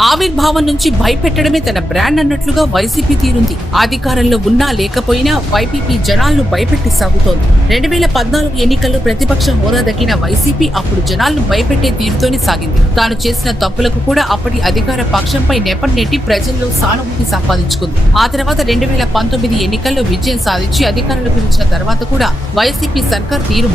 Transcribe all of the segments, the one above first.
ఆవిర్భావం నుంచి భయపెట్టడమే తన బ్రాండ్ అన్నట్లుగా వైసీపీ తీరుంది. అధికారంలో ఉన్నా లేకపోయినా వైపీపీ జనాలను భయపెట్టి సాగుతోంది. రెండు వేల పద్నాలుగు ఎన్నికల్లో ప్రతిపక్ష హోదా దక్కిన వైసీపీ అప్పుడు జనాలను భయపెట్టే తీరుతోనే సాగింది. తాను చేసిన తప్పులకు కూడా అప్పటి అధికార పక్షంపై నెపం నెట్టి ప్రజల్లో సానుభూతి సంపాదించుకుంది. ఆ తర్వాత రెండు వేల పంతొమ్మిది ఎన్నికల్లో విజయం సాధించి అధికారంలోకి వచ్చిన తర్వాత కూడా వైసీపీ సర్కార్ తీరు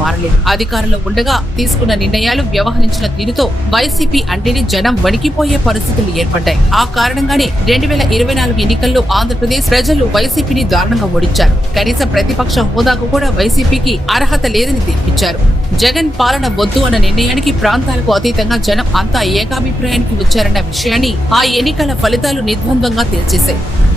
మారలేదు. అధికారంలో ఉండగా తీసుకున్న నిర్ణయాలు వ్యవహరించిన తీరుతో వైసీపీ అంటేనే జనం వణికిపోయే పరిస్థితి పరిస్థితులు ఏర్పడ్డాయి. ఆ కారణంగానే రెండు వేల ఇరవై నాలుగు ఎన్నికల్లో ఆంధ్రప్రదేశ్ ప్రజలు వైసీపీని దారుణంగా ఓడించారు. కనీస ప్రతిపక్ష హోదాకు కూడా వైసీపీకి అర్హత లేదని తీర్పిచ్చారు జగన్ పాలన వద్దు అన్న నిర్ణయానికి ప్రాంతాలకు అతీతంగా జనం అంతా ఏకాభిప్రాయానికి వచ్చారన్న విషయాన్ని ఆ ఎన్నికల ఫలితాలు నిర్ద్వందంగా తేల్చేశాయి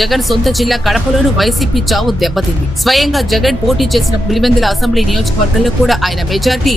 జగన్ సొంత జిల్లా కడపలోనూ వైసీపీ చావు దెబ్బతింది. స్వయంగా జగన్ పోటీ చేసిన పులివెందుల అసెంబ్లీ నియోజకవర్గంలో కూడా ఆయన మెజార్టీ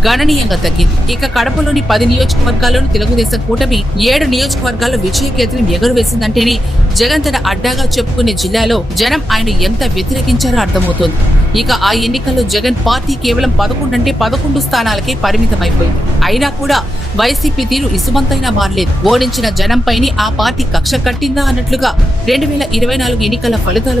గణనీయంగా తగ్గింది. ఇక కడపలోని పది నియోజకవర్గాల్లోని తెలుగుదేశం కూటమి ఏడు నియోజకవర్గాల్లో ఎగురు ఎగురవేసిందంటేనే జగన్ తన అడ్డాగా చెప్పుకునే జిల్లాలో జనం ఆయన ఎంత వ్యతిరేకించారో అర్థమవుతోంది. ఇక ఆ ఎన్నికల్లో జగన్ పార్టీ కేవలం పదకొండు అంటే పదకొండు స్థానాలకే పరిమితమైపోయింది. అయినా కూడా వైసీపీ తీరు ఇసుమంతైనా మారలేదు. ఓడించిన జనంపైని ఆ పార్టీ కక్ష కట్టిందా అన్నట్లుగా రెండు వేల ఇరవై నాలుగు ఎన్నికల ఫలితాలు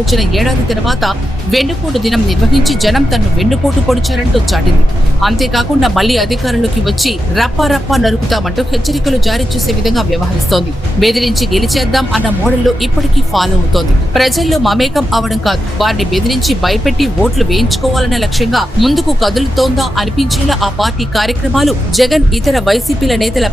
వచ్చిన ఏడాది తర్వాత వెన్నుపోటు దినం నిర్వహించి జనం తన్ను వెన్నుపోటు పొడిచారంటూ చాటింది. అంతేకాకుండా మళ్ళీ అధికారంలోకి వచ్చి రప్పా రప్పా నరుకుతామంటూ హెచ్చరికలు జారీ చేసే విధంగా వ్యవహరిస్తోంది. బెదిరించి గెలిచేద్దాం అన్న మోడల్లో ఇప్పటికీ ఫాలో అవుతోంది. ప్రజల్లో మమేకం అవడం కాదు. వారిని బెదిరించి భయపెట్టి ఓట్లు వేయించుకోవాలన్న లక్ష్యంగా ముందుకు కదులుతోందా అనిపించేలా ఆ పార్టీ కార్యక్రమాలు జగన్ ఇతర వైసీపీల నేతల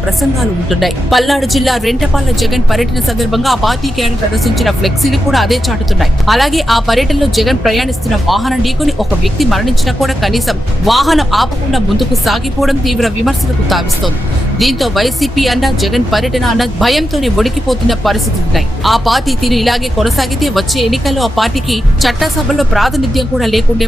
ప్రసంగాలు ఉంటున్నాయి. పల్నాడు జిల్లా రెంటపాల జగన్ పర్యటన సందర్భంగా ఆ పార్టీ కేడర్ ప్రదర్శించిన ఫ్లెక్సీలు కూడా అదే చాటుతున్నాయి. అలాగే ఆ పర్యటనలో జగన్ ప్రయాణిస్తున్న వాహనం ఢీకొని ఒక వ్యక్తి మరణించినా కూడా కనీసం వాహనం ఆపకుండా ముందుకు సాగిపోవడం తీవ్ర విమర్శలకు తావిస్తోంది. దీంతో వైసీపీ అన్న జగన్ పర్యటన అన్న భయంతోనే ఒడికిపోతున్న పరిస్థితులున్నాయి ఆ పార్టీ తీరు ఇలాగే కొనసాగితే వచ్చే ఎన్నికల్లో ఆ పార్టీకి చట్టసభల్లో ప్రాతినిధ్యం కూడా లేకుండా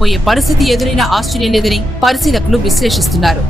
పోయే పరిస్థితి ఎదురైన ఆశ్చర్యం లేదని పరిశీలకులు విశ్లేషిస్తున్నారు.